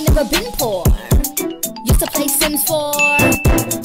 ain't never been poor. Used to play Sims 4.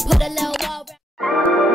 Put a little wall.